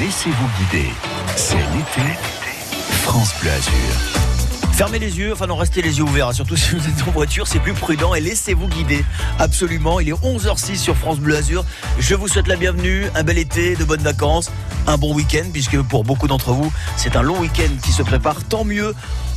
Laissez-vous guider. C'est l'été. France Bleu Azur. Fermez les yeux, enfin non, restez les yeux ouverts, hein. surtout si vous êtes en voiture, c'est plus prudent et laissez-vous guider. Absolument, il est 11h06 sur France Bleu Azur. Je vous souhaite la bienvenue, un bel été, de bonnes vacances, un bon week-end, puisque pour beaucoup d'entre vous, c'est un long week-end qui se prépare, tant mieux.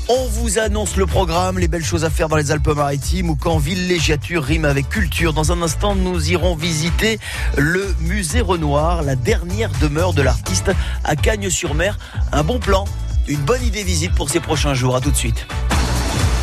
On vous annonce le programme, les belles choses à faire dans les Alpes-Maritimes ou quand villégiature rime avec culture. Dans un instant, nous irons visiter le musée Renoir, la dernière demeure de l'artiste à Cagnes-sur-Mer. Un bon plan une bonne idée visite pour ces prochains jours. À tout de suite.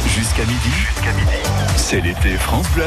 Jusqu'à midi, c'est l'été France Bleu.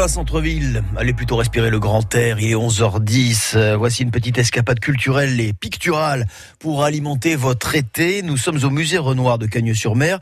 Plein centre-ville. Allez plutôt respirer le grand air. Il est 11h10. Euh, voici une petite escapade culturelle et picturale pour alimenter votre été. Nous sommes au musée Renoir de Cagnes-sur-Mer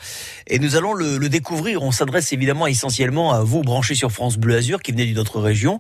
et nous allons le, découvrir. On s'adresse évidemment essentiellement à vous branchés sur France Bleu Azur qui venez d'une autre région.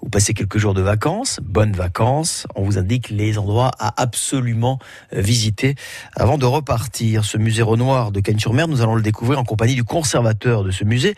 Vous passez quelques jours de vacances, bonnes vacances. On vous indique les endroits à absolument visiter avant de repartir. Ce musée Renoir de Cagnes-sur-Mer, nous allons le découvrir en compagnie du conservateur de ce musée,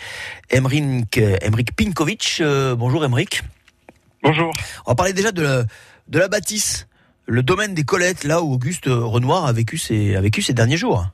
Emric, Emric Euh, bonjour Emric. Bonjour. On va parler déjà de la, de la bâtisse, le domaine des Colettes, là où Auguste Renoir a vécu ses, a vécu ses derniers jours.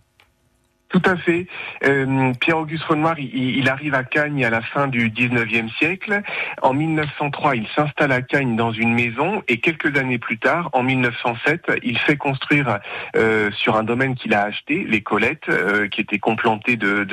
Tout à fait. Euh, Pierre-Auguste Renoir, il, arrive à Cagnes à la fin du 19e siècle. En 1903, il s'installe à Cagnes dans une maison et quelques années plus tard, en 1907, il fait construire euh, sur un domaine qu'il a acheté, les Colettes, euh, qui étaient complantées de,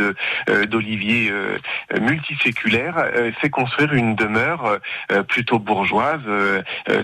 d'oliviers multiséculaires, fait construire une demeure plutôt bourgeoise,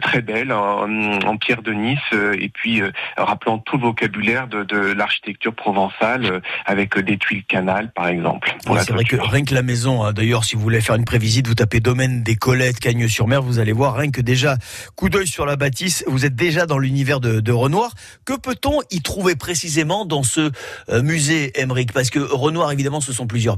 très belle, en, pierre de Nice, et puis rappelant tout le vocabulaire de, de l'architecture provençale avec des tuiles canal, par exemple. c'est vrai que rien que la maison, hein, d'ailleurs, si vous voulez faire une prévisite, vous tapez domaine des Colettes, Cagnes-sur-Mer, vous allez voir rien que déjà coup d'œil sur la bâtisse, vous êtes déjà dans l'univers de, Renoir. Que peut-on y trouver précisément dans ce euh, musée, Emmerich Parce que Renoir, évidemment, ce sont plusieurs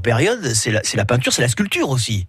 périodes. C'est la, la peinture, c'est la sculpture aussi.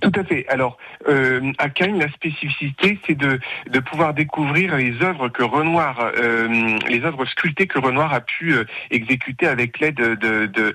Tout à fait. Alors, euh, à Cagnes, la spécificité, c'est de, de pouvoir découvrir les œuvres que Renoir, euh, les œuvres sculptées que Renoir a pu euh, exécuter avec l'aide de, de,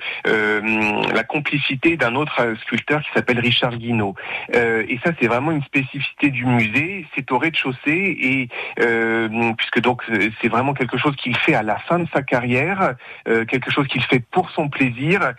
la complicité d'un autre sculpteur qui s'appelle Richard Guinaud. et ça, c'est vraiment une spécificité du musée. C'est au rez-de-chaussée et puisque donc c'est vraiment quelque chose qu'il fait à la fin de sa carrière, quelque chose qu'il fait pour son plaisir.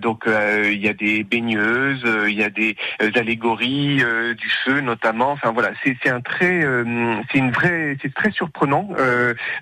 donc, il y a des baigneuses, il y a des euh, allégories euh, du feu notamment. Enfin voilà, c'est un très, euh, c'est une vraie, c'est très surprenant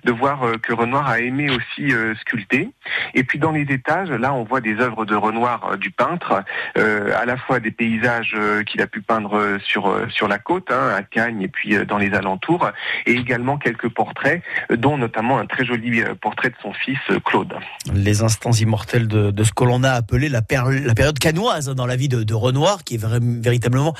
de voir que Renoir a aimé aussi sculpter. Et puis dans les étages, là, on voit des œuvres de Renoir du peintre, à la fois des paysages qu'il a pu peindre sur sur la côte, hein, à Cagnes et puis dans les alentours, et également quelques portraits, dont notamment un très joli portrait de son fils Claude. Les instants immortels de, de ce que l'on a appelé la, la, période canoise dans la vie de Renoir, qui est vraiment véritablement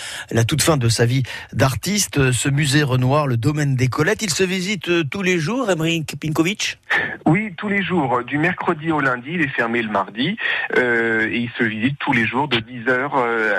la toute fin de sa vie d'artiste. Ce musée Renoir, le domaine des Colettes, il se visite euh, tous les jours, Emmerich Pinkovic? Oui, tous les jours. Du mercredi au lundi, il est fermé le mardi. Euh, et il se visite tous les jours de 10h euh,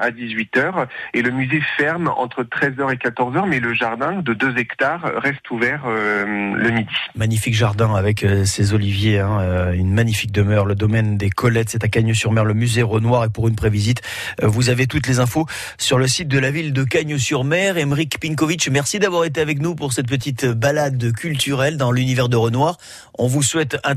à, 18h. Et le musée ferme entre 13h et 14h, mais le jardin de 2 hectares reste ouvert le midi. Magnifique jardin avec ses oliviers, hein, une magnifique demeure. Le domaine des Colettes, c'est à Cagnes-sur-Mer, le musée Renoir. Et pour une prévisite, vous avez toutes les infos sur le site de la ville de Cagnes-sur-Mer. Emeric Pinkovic, merci d'avoir été avec nous pour cette petite balade culturelle dans l'univers de Renoir. On vous souhaite un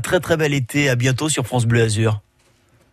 très très bel été. À bientôt sur France Bleu Azur.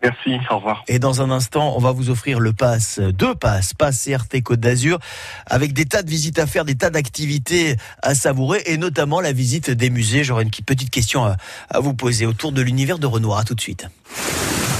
Merci, au revoir. Et dans un instant, on va vous offrir le pass, deux passes, pass CRT Côte d'Azur, avec des tas de visites à faire, des tas d'activités à savourer, et notamment la visite des musées. J'aurais une petite question à, à vous poser autour de l'univers de Renoir. À tout de suite.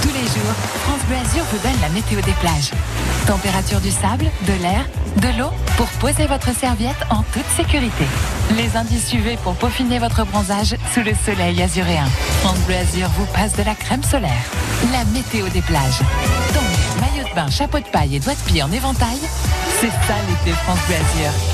Tous les jours, France Bleu vous donne la météo des plages. Température du sable, de l'air, de l'eau pour poser votre serviette en toute sécurité. Les indices UV pour peaufiner votre bronzage sous le soleil azuréen. France Bleu vous passe de la crème solaire. La météo des plages. Donc, maillot de bain, chapeau de paille et doigts de pied en éventail, c'est ça l'été France Bleu.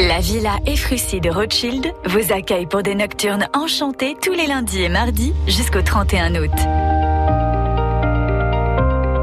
La Villa Efrussi de Rothschild vous accueille pour des nocturnes enchantées tous les lundis et mardis jusqu'au 31 août.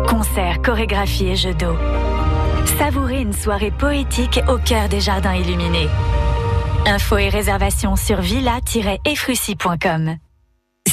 Concerts, chorégraphie et jeux d'eau. Savourez une soirée poétique au cœur des jardins illuminés. Infos et réservations sur villa-efrussi.com.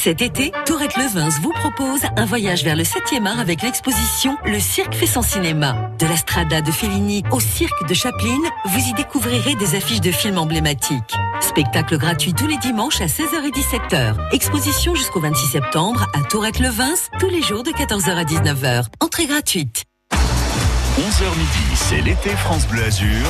Cet été, Tourette Levins vous propose un voyage vers le 7e art avec l'exposition Le Cirque fait son cinéma. De la Strada de Fellini au Cirque de Chaplin, vous y découvrirez des affiches de films emblématiques. Spectacle gratuit tous les dimanches à 16h et 17h. Exposition jusqu'au 26 septembre à Tourette Levins, tous les jours de 14h à 19h. Entrée gratuite. 11h midi, c'est l'été France Bleu Azur.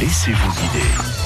Laissez-vous guider.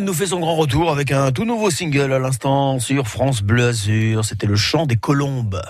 Nous fait son grand retour avec un tout nouveau single à l'instant sur France Bleu Azur. C'était le chant des colombes.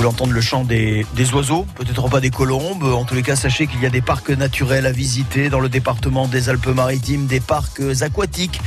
Puis vous l'entendre le chant des, oiseaux, peut-être pas des colombes. En tous les cas, sachez qu'il y a des parcs naturels à visiter dans le département des Alpes-Maritimes, des parcs aquatiques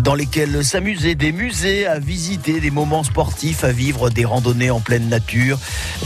dans lesquels s'amuser, des musées à visiter, des moments sportifs à vivre, des randonnées en pleine nature,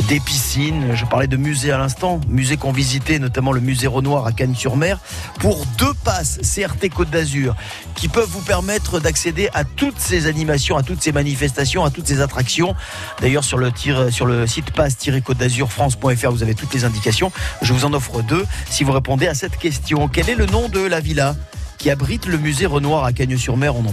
des piscines. Je parlais de musées à l'instant, musées qu'on visitait, notamment le musée Renoir à Cannes-sur-Mer, pour deux passes CRT Côte d'Azur qui peuvent vous permettre d'accéder à toutes ces animations, à toutes ces manifestations, à toutes ces attractions. D'ailleurs, sur le, sur le site passe-côte d'Azur France.fr, vous avez toutes les indications. Je vous en offre deux si vous répondez à cette question. Quel est le nom de la villa qui abrite le musée Renoir à Cagnes-sur-Mer? On en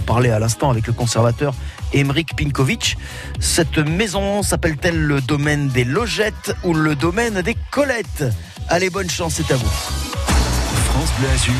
parlait à l'instant avec le conservateur Emeric Pinkovic. Cette maison s'appelle-t-elle le domaine des logettes ou le domaine des Colettes? Allez, bonne chance, c'est à vous. France Bleu Azur,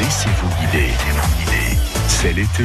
laissez-vous guider. C'est l'été.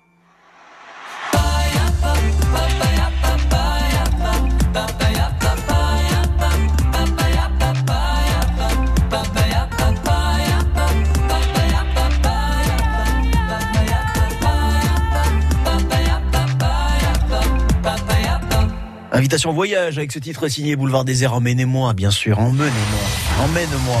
Invitation voyage avec ce titre signé Boulevard des Airs. Emmenez-moi, bien sûr. Emmenez-moi. Emmène-moi.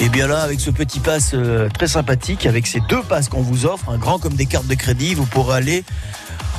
Et bien là, avec ce petit pass euh, très sympathique, avec ces deux passes qu'on vous offre, un grand comme des cartes de crédit, vous pourrez aller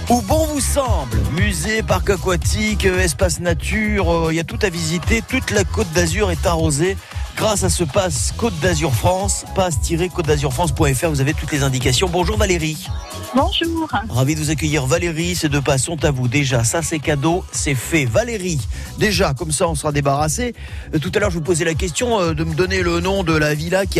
où bon vous semble. Musée, parc aquatique, euh, espace nature, euh, il y a tout à visiter. Toute la côte d'Azur est arrosée grâce à ce pass Côte d'Azur France, passe-côte d'Azur France.fr. Vous avez toutes les indications. Bonjour Valérie. Bonjour. Ravi de vous accueillir Valérie, ces deux passes sont à vous déjà, ça c'est cadeau, c'est fait. Valérie, déjà comme ça on sera débarrassé. Euh, Tout à l'heure je vous posais la question euh, de me donner le nom de la villa qui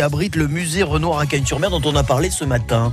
abrite le musée Renoir à Cagnes-sur-Mer dont on a parlé ce matin.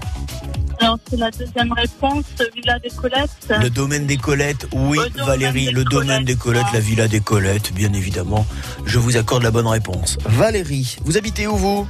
Alors, c'est la deuxième réponse, Villa des Colettes. Le domaine des Colettes, oui Valérie, le domaine des Colettes, la villa des Colettes, bien évidemment. Je vous accorde la bonne réponse. Valérie, vous habitez où vous?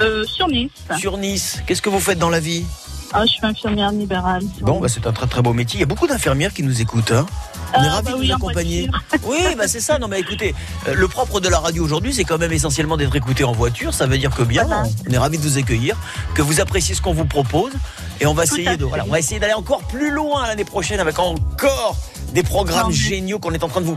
Euh, sur Nice. Sur Nice. Qu'est-ce que vous faites dans la vie? Ah, je suis infirmière libérale. Bon, bah, c'est un très très beau métier. Il y a beaucoup d'infirmières qui nous écoutent. Hein on est Ah, ravis bah de oui, vous accompagner. Oui, bah c'est ça. Non, mais écoutez, euh, le propre de la radio aujourd'hui, c'est quand même essentiellement d'être écouté en voiture. Ça veut dire que bien, Voilà. on est ravis de vous accueillir, que vous appréciez ce qu'on vous propose, et on va Tout essayer de, voilà, on va essayer d'aller encore plus loin l'année prochaine avec encore des programmes Non, géniaux qu'on est en train de vous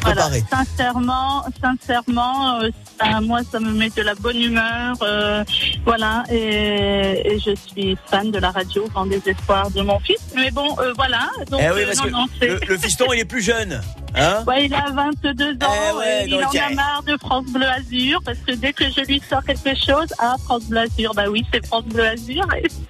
Voilà. préparer. Sincèrement, sincèrement, euh, ça- moi, ça me met de la bonne humeur. euh, voilà, et, et je suis fan de la radio, grand désespoir de mon fils. Mais bon, euh, voilà. Donc, Eh oui, parce non, non, le, le fiston, il est plus jeune. Hein Ouais, il a 22 ans Eh ouais, et il en a eh. marre de France Bleu Azur parce que dès que je lui sors quelque chose, ah France Bleu Azur, bah oui c'est France Bleu Azur.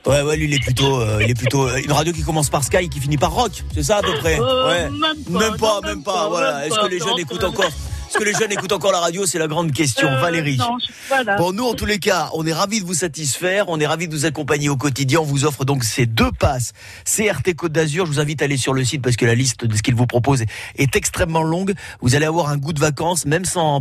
Ouais, ouais, lui, il est plutôt, il est plutôt une radio qui commence par Sky et qui finit par Rock. C'est ça à peu près? Ouais. même pas, Même pas, non, même pas. Voilà. Est-ce que les jeunes écoutent encore Est-ce que les jeunes écoutent encore la radio? C'est la grande question, Euh, Valérie. non, voilà. Bon, nous, en tous les cas, on est ravis de vous satisfaire, on est ravis de vous accompagner au quotidien. On vous offre donc ces deux passes CRT Côte d'Azur. Je vous invite à aller sur le site parce que la liste de ce qu'ils vous proposent est extrêmement longue. Vous allez avoir un goût de vacances, même sans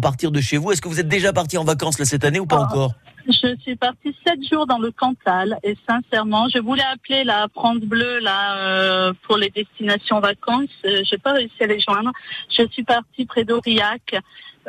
partir de chez vous. Est-ce que vous êtes déjà parti en vacances là cette année ou pas Ah. encore? Je suis partie sept jours dans le Cantal et sincèrement, je voulais appeler la France Bleue là euh, pour les destinations vacances. Euh, J'ai pas réussi à les joindre. Je suis partie près d'Aurillac,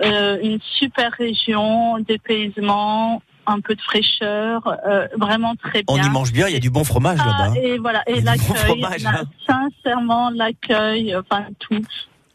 euh, une super région, dépaysement, un peu de fraîcheur, euh, vraiment très bien. On y mange bien, il y a du bon fromage Ah, là-bas. hein. et voilà, et bon l'accueil, hein. sincèrement, l'accueil, enfin tout.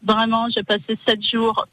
Vraiment, j'ai passé sept jours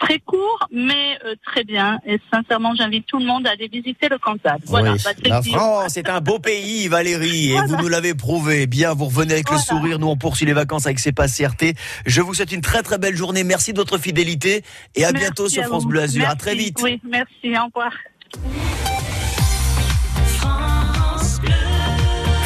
très courts, mais euh, très bien. Et sincèrement, j'invite tout le monde à aller visiter le Cantal. Voilà, Oui, bah, c'est la. France est un beau pays, Valérie, et Voilà. vous nous l'avez prouvé. Bien, vous revenez avec le sourire. Nous, on poursuit les vacances avec ces passes CRT. Je vous souhaite une très très belle journée. Merci de votre fidélité et à Merci bientôt sur à France. Bleu Azur. À Merci. très vite. Oui, merci. Au revoir.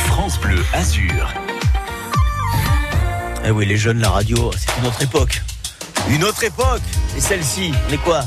France Bleu Azur. Eh oui, les jeunes, la radio, c'est une autre époque. Une autre époque. Et celle-ci, est quoi?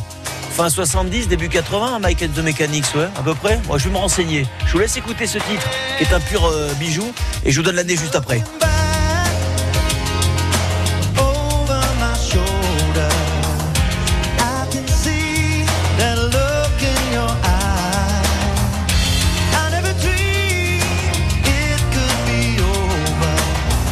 Fin 70, début 80, Mike and the Mechanics, ouais, à peu près. Moi, je vais me renseigner. Je vous laisse écouter ce titre, qui est un pur euh, bijou, et je vous donne l'année juste après.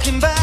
talking back.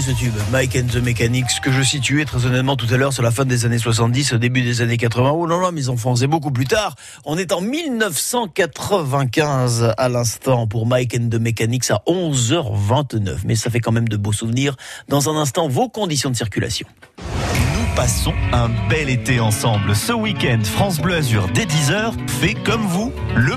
Ce tube Mike and the Mechanics que je situais très honnêtement tout à l'heure sur la fin des années 70, au début des années 80. Oh non non, mes enfants, c'est beaucoup plus tard. On est en 1995 à l'instant pour Mike and the Mechanics à 11h29. Mais ça fait quand même de beaux souvenirs. Dans un instant, vos conditions de circulation. Nous passons un bel été ensemble. Ce week-end, France Bleu Azur dès 10h fait comme vous, le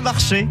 marché.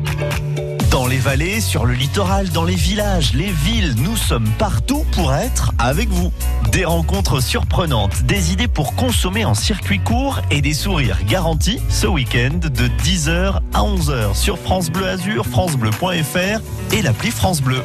Dans les vallées, sur le littoral, dans les villages, les villes, nous sommes partout pour être avec vous. Des rencontres surprenantes, des idées pour consommer en circuit court et des sourires garantis ce week-end de 10h à 11h sur France Bleu Azur, francebleu.fr et l'appli France Bleu.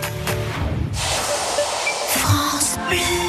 France Bleu.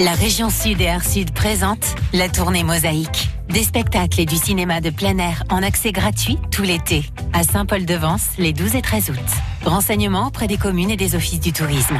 La région Sud et Air Sud présente la tournée Mosaïque. Des spectacles et du cinéma de plein air en accès gratuit tout l'été. À Saint-Paul-de-Vence, les 12 et 13 août. Renseignements auprès des communes et des offices du tourisme.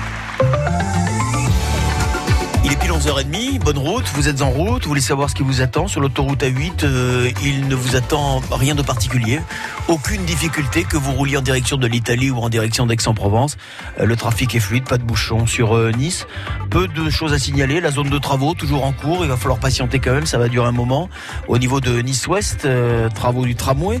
Il est pile 11h30, bonne route, vous êtes en route, vous voulez savoir ce qui vous attend sur l'autoroute A8, euh, il ne vous attend rien de particulier, aucune difficulté que vous rouliez en direction de l'Italie ou en direction d'Aix-en-Provence. Euh, le trafic est fluide, pas de bouchon sur euh, Nice. Peu de choses à signaler, la zone de travaux toujours en cours, il va falloir patienter quand même, ça va durer un moment. Au niveau de Nice-Ouest, euh, travaux du tramway,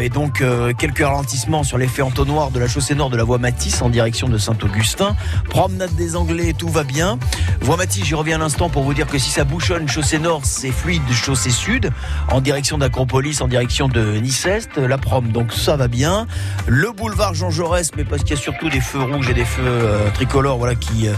et donc quelques ralentissements sur l'effet entonnoir de la chaussée nord de la voie Matisse en direction de Saint-Augustin. Promenade des Anglais, tout va bien. Voie Matisse, j'y reviens à l'instant pour vous dire que si ça bouchonne chaussée nord, c'est fluide chaussée sud, en direction d'Acropolis, en direction de Nice-Est, la prom, donc ça va bien. Le boulevard Jean Jaurès, mais parce qu'il y a surtout des feux rouges et des feux euh, tricolores, voilà, qui euh,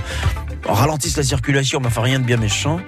ralentissent la circulation, mais enfin rien de bien méchant.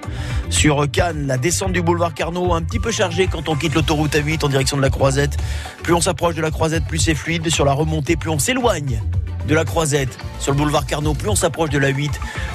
Sur Cannes, la descente du boulevard Carnot, un petit peu chargée quand on quitte l'autoroute A8 en direction de la Croisette. Plus on s'approche de la Croisette, plus c'est fluide. Sur la remontée, plus on s'éloigne de la Croisette. Sur le boulevard Carnot, plus on s'approche de la 8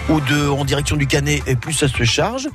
ou de en direction du Canet, et plus ça se charge.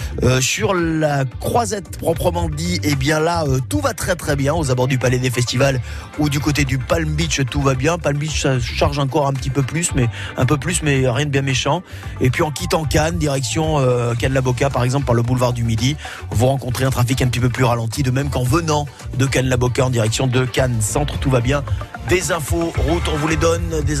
Euh, sur la Croisette proprement dit, et bien là, euh, tout va très très bien aux abords du Palais des Festivals ou du côté du Palm Beach, tout va bien. Palm Beach, ça charge encore un petit peu plus, mais un peu plus, mais rien de bien méchant. Et puis en quittant Cannes, direction euh, Cannes-la-Boca, par exemple, par le boulevard du Midi, vous rencontrez un trafic un petit peu plus ralenti, de même qu'en venant de Cannes-la-Boca en direction de Cannes Centre, tout va bien. Des infos route, on vous les donne. Des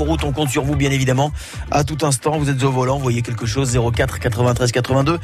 on compte sur vous, bien évidemment. À tout instant, vous êtes au volant, vous voyez quelque chose 04 93 82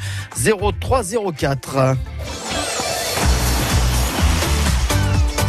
03 04.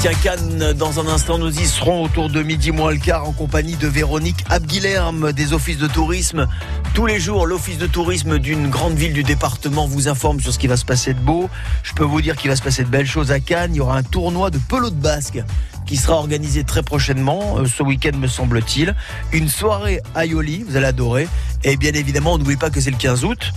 Tiens, Cannes, dans un instant, nous y serons autour de midi moins le quart en compagnie de Véronique Abguilherme des offices de tourisme. Tous les jours, l'office de tourisme d'une grande ville du département vous informe sur ce qui va se passer de beau. Je peux vous dire qu'il va se passer de belles choses à Cannes. Il y aura un tournoi de pelote basque qui sera organisé très prochainement, euh, ce week-end me semble-t-il. Une soirée à Yoli, vous allez adorer. Et bien évidemment, n'oubliez pas que c'est le 15 août.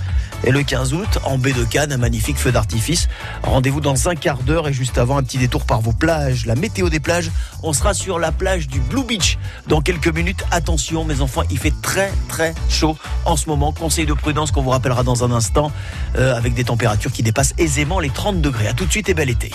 Et le 15 août, en baie de Cannes, un magnifique feu d'artifice. Rendez-vous dans un quart d'heure et juste avant un petit détour par vos plages. La météo des plages, on sera sur la plage du Blue Beach dans quelques minutes. Attention, mes enfants, il fait très très chaud en ce moment. Conseil de prudence qu'on vous rappellera dans un instant, euh, avec des températures qui dépassent aisément les 30 degrés. À tout de suite et bel été.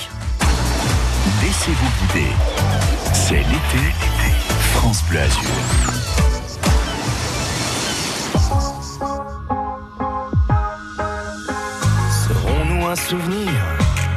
Laissez-vous guider. C'est l'été, France Bleu Azur. Serons-nous un souvenir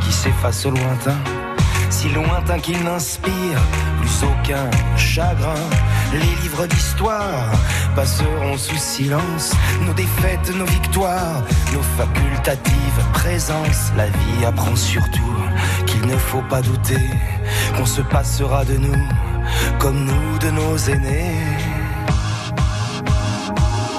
qui s'efface au lointain Si lointain qu'il n'inspire plus aucun chagrin? Les livres d'histoire passeront sous silence Nos défaites, nos victoires, nos facultatives présences La vie apprend surtout qu'il ne faut pas douter Qu'on se passera de nous comme nous de nos aînés.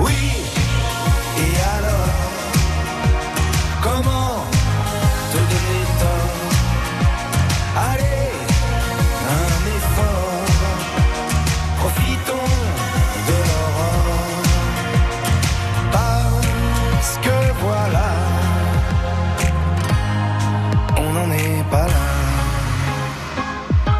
Oui,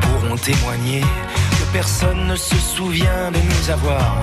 pourront témoigner que personne ne se souvient de nous avoir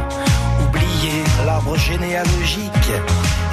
oublié l'arbre généalogique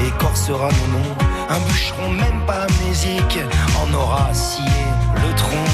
écorcera nos noms. Un bûcheron même pas amnésique en aura scié le tronc.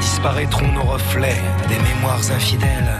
Disparaîtront nos reflets des mémoires infidèles,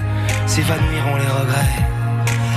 s'évanouiront les regrets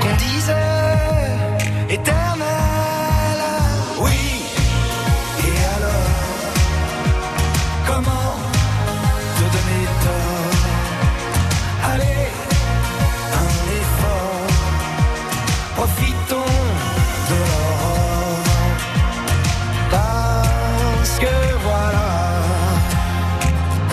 qu'on disait éternels.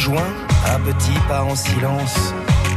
rejoint à pas en silence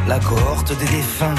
la cohorte des défunts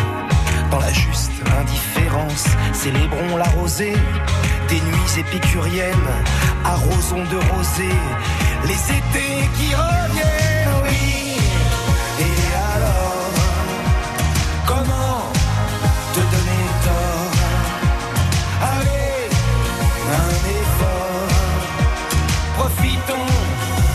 dans la juste indifférence. Célébrons la rosée des nuits épicuriennes, arrosons de rosée les étés qui reviennent.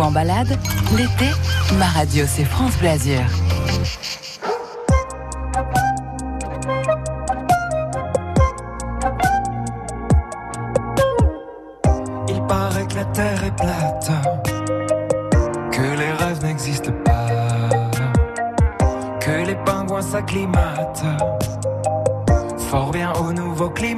en balade, l'été, ma radio c'est France Blasure.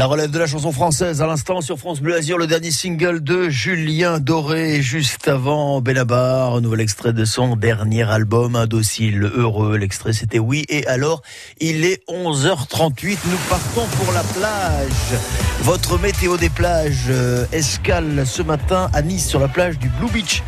La relève de la chanson française à l'instant sur France Bleu Azur, le dernier single de Julien Doré, juste avant Benabar, un nouvel extrait de son dernier album, Indocile Heureux. L'extrait c'était Oui et alors, il est 11h38, nous partons pour la plage. Votre météo des plages, euh, escale ce matin à Nice sur la plage du Blue Beach.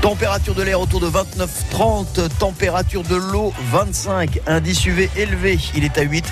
Température de l'air autour de 29-30, température de l'eau 25, indice UV élevé, il est à 8.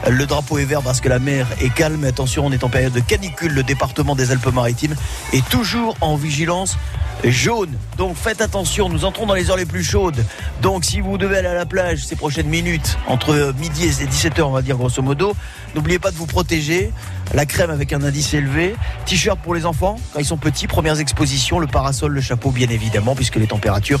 Le drapeau est vert parce que la mer est calme. On est en période de canicule. Le département des Alpes-Maritimes est toujours en vigilance jaune. Donc faites attention, nous entrons dans les heures les plus chaudes. Donc si vous devez aller à la plage ces prochaines minutes, entre midi et 17h on va dire grosso modo, n'oubliez pas de vous protéger. La crème avec un indice élevé, t-shirt pour les enfants quand ils sont petits, premières expositions, le parasol, le chapeau bien évidemment, puisque les températures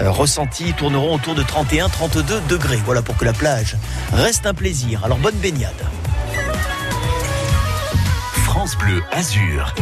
euh, ressenties tourneront autour de 31-32 degrés. Voilà pour que la plage reste un plaisir. Alors bonne baignade. France Bleu Azur.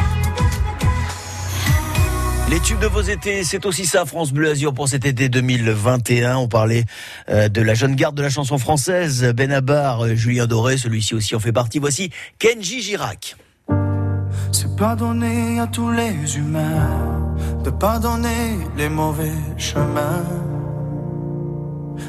Les tubes de vos étés, c'est aussi ça, France Bleu Azur pour cet été 2021. On parlait euh, de la jeune garde de la chanson française, Benabar, euh, Julien Doré, celui-ci aussi en fait partie. Voici Kenji Girac. C'est pardonner à tous les humains de pardonner les mauvais chemins,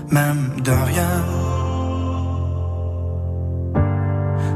même de rien.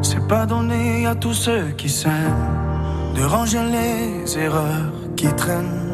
C'est pardonner à tous ceux qui s'aiment de ranger les erreurs qui traînent,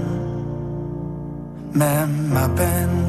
même à peine.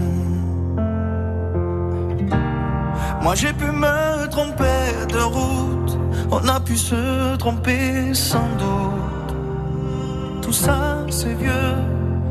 Moi j'ai pu me tromper de route, on a pu se tromper sans doute. Tout ça c'est vieux,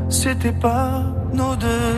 c'était pas nos deux.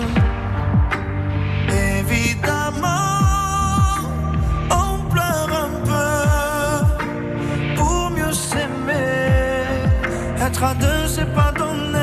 Être à deux, c'est pas donné.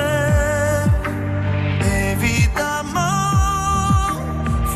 Évidemment,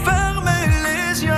fermer les yeux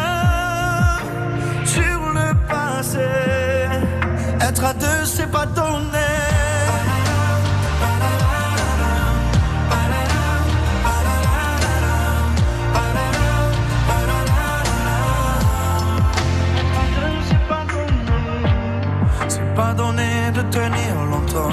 sur le passé. Être à deux, c'est pas donné. Pas donné de tenir longtemps,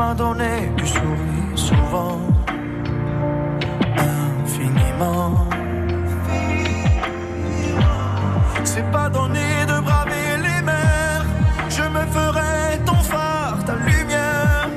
m'as donné sourire souvent, infiniment. C'est pas donné de braver les mers, je me ferai ton phare, ta lumière.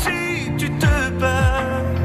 Si tu te perds,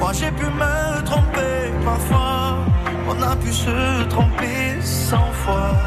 moi j'ai pu me tromper parfois, on a pu se tromper cent fois.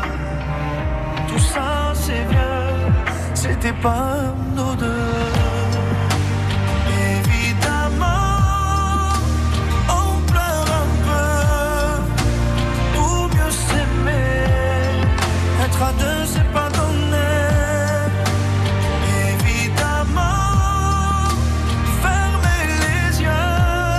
C'était pas nos deux.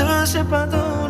Être à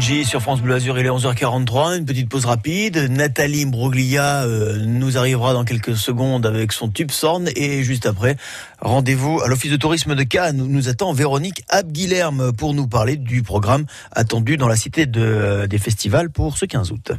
Sur France Bleu Azur, il est 11h43, une petite pause rapide. Nathalie Broglia euh, nous arrivera dans quelques secondes avec son tube Sorn et juste après, rendez-vous à l'Office de tourisme de Cannes nous attend Véronique Abguilherme pour nous parler du programme attendu dans la cité de, des festivals pour ce 15 août.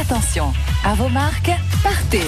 Attention, à vos marques, partez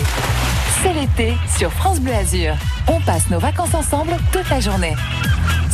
C'est l'été sur France Bleu Azur. On passe nos vacances ensemble toute la journée.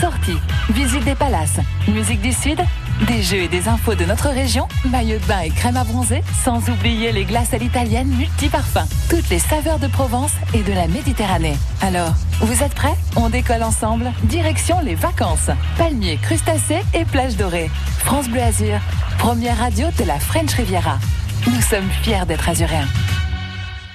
Sorties, visite des palaces, musique du Sud, des jeux et des infos de notre région, maillots de bain et crème à bronzer, sans oublier les glaces à l'italienne multiparfums. Toutes les saveurs de Provence et de la Méditerranée. Alors, vous êtes prêts? On décolle ensemble, direction les vacances. Palmiers, crustacés et plages dorées. France Bleu Azur, première radio de la French Riviera. Nous sommes fiers d'être azuréens.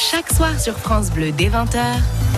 Chaque soir sur France Bleu dès 20h,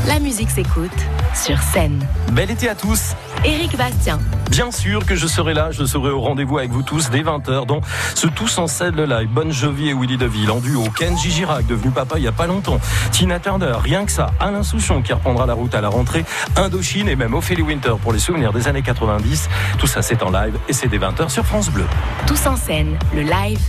la musique s'écoute sur scène. Bel été à tous. Éric Bastien. Bien sûr que je serai là, je serai au rendez-vous avec vous tous dès 20h dans ce Tous en scène le live. Bonne Jovi et Willy DeVille en duo. Kenji Girac, devenu papa il y a pas longtemps. Tina Turner, rien que ça. Alain Souchon qui reprendra la route à la rentrée. Indochine et même Ophélie Winter pour les souvenirs des années 90. Tout ça c'est en live et c'est dès 20h sur France Bleu. Tous en scène, le live,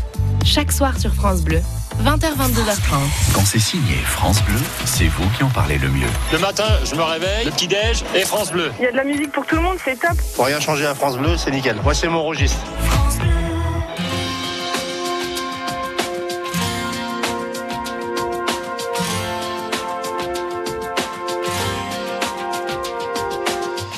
chaque soir sur France Bleu, 20h-22h30. Quand c'est signé France Bleu, c'est vous qui en parlez le mieux. Le matin, je me réveille, le petit-déj et France Bleu. Il y a de la musique pour tout le monde, c'est top. Pour rien changer à France Bleu, c'est nickel. Moi, c'est mon registre.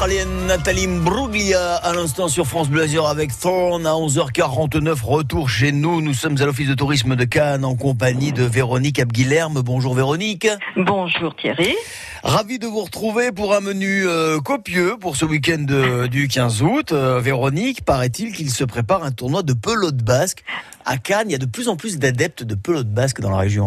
La belle australienne Nathalie Bruglia à l'instant sur France Bleu avec Thorn à 11h49. Retour chez nous. Nous sommes à l'office de tourisme de Cannes en compagnie de Véronique Abguilherme. Bonjour Véronique. Bonjour Thierry. Ravi de vous retrouver pour un menu euh, copieux pour ce week-end euh, du 15 août. Euh, Véronique, paraît-il qu'il se prépare un tournoi de pelote basque. À Cannes, il y a de plus en plus d'adeptes de pelote basque dans la région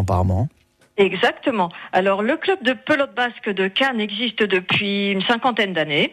apparemment. Exactement. Alors le club de pelote basque de Cannes existe depuis une cinquantaine d'années.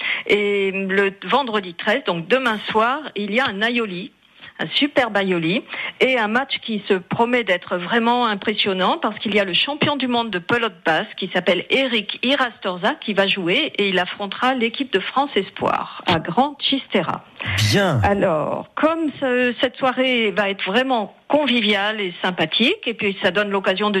Et le vendredi 13, donc demain soir, il y a un aioli, un superbe aioli, et un match qui se promet d'être vraiment impressionnant parce qu'il y a le champion du monde de pelote basque qui s'appelle Eric Irastorza qui va jouer et il affrontera l'équipe de France Espoir à Grand Chistera. Bien. Alors, comme ce- cette soirée va être vraiment conviviale et sympathique, et puis ça donne l'occasion de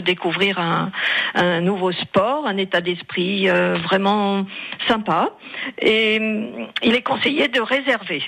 découvrir un, un nouveau sport, un état d'esprit euh, vraiment sympa, et hum, il est conseillé de réserver.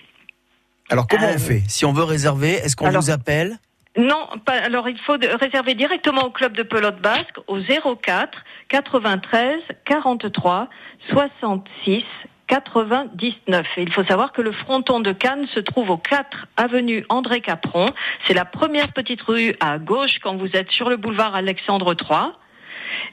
Alors comment Euh, on fait Si on veut réserver, est-ce qu'on alors- vous appelle Non, pas, alors il faut réserver directement au club de pelote basque au 04 93 43 66 99. Et il faut savoir que le fronton de Cannes se trouve au 4 avenue André Capron. C'est la première petite rue à gauche quand vous êtes sur le boulevard Alexandre III.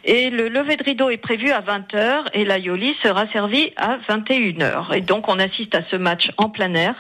Et le lever de rideau est prévu à 20h et l'aioli sera servi à 21h. Et donc on assiste à ce match en plein air,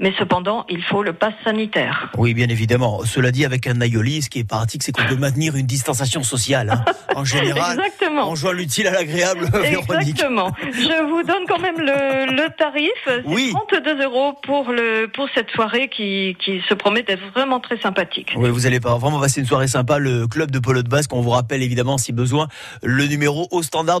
mais cependant il faut le pass sanitaire. Oui, bien évidemment. Cela dit, avec un aioli, ce qui est pratique, c'est qu'on peut maintenir une distanciation sociale. hein. En général, Exactement. on joint l'utile à l'agréable. Exactement. Je vous donne quand même le, le tarif. Oui. 32 euros pour le pour cette soirée qui, qui se promet d'être vraiment très sympathique. Oui, vous allez pas vraiment passer une soirée sympa. Le club de pelote basque, on vous rappelle évidemment, si besoin, le numéro au standard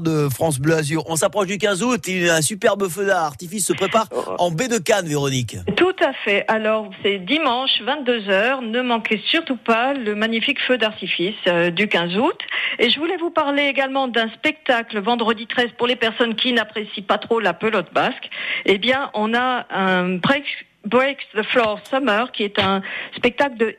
de France Bleu Azur. On s'approche du 15 août un superbe feu d'artifice se prépare en baie de Cannes, Véronique. Tout à fait. Alors, c'est dimanche, 22h. Ne manquez surtout pas le magnifique feu d'artifice euh, du 15 août. Et je voulais vous parler également d'un spectacle vendredi 13 pour les personnes qui n'apprécient pas trop la pelote basque. Eh bien, on a un break, Breaks the Floor Summer qui est un spectacle de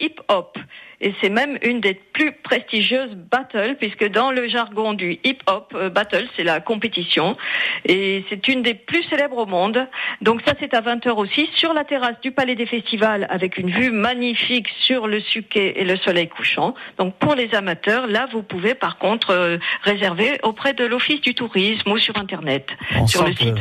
hip-hop. Et c'est même une des plus prestigieuses battles, puisque dans le jargon du hip-hop, euh, battle, c'est la compétition. Et c'est une des plus célèbres au monde. Donc ça, c'est à 20h aussi, sur la terrasse du Palais des Festivals, avec une vue magnifique sur le Suquet et le soleil couchant. Donc pour les amateurs, là, vous pouvez par contre euh, réserver auprès de l'Office du tourisme ou sur Internet, On sur le que site.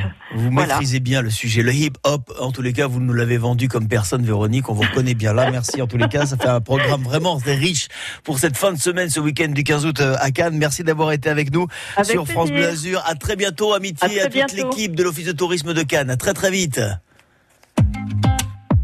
Vous Voilà. maîtrisez bien le sujet, le hip-hop. En tous les cas, vous nous l'avez vendu comme personne, Véronique. On vous reconnaît bien là. Merci en tous les cas. Ça fait un programme vraiment très riche pour cette fin de semaine, ce week-end du 15 août euh, à Cannes. Merci d'avoir été avec nous Avec sur France. Bleu Azur. À très bientôt, amitié À toute l'équipe de l'Office de tourisme de Cannes. À très très vite.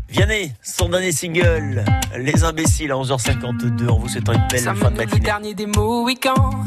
Vianney, son dernier single, Les imbéciles à 11h52. En vous souhaitant une belle Ça fin de matinée. dernier des Mohicans,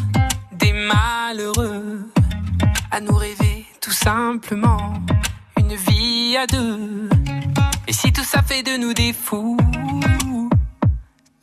des malheureux, à nous rêver tout simplement une vie à deux. Et si tout ça fait de nous des fous,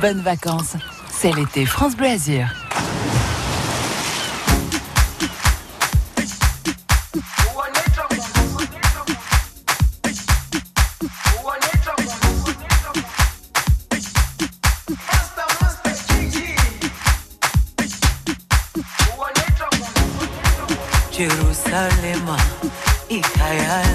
Bonnes vacances. C'est l'été France Bleu.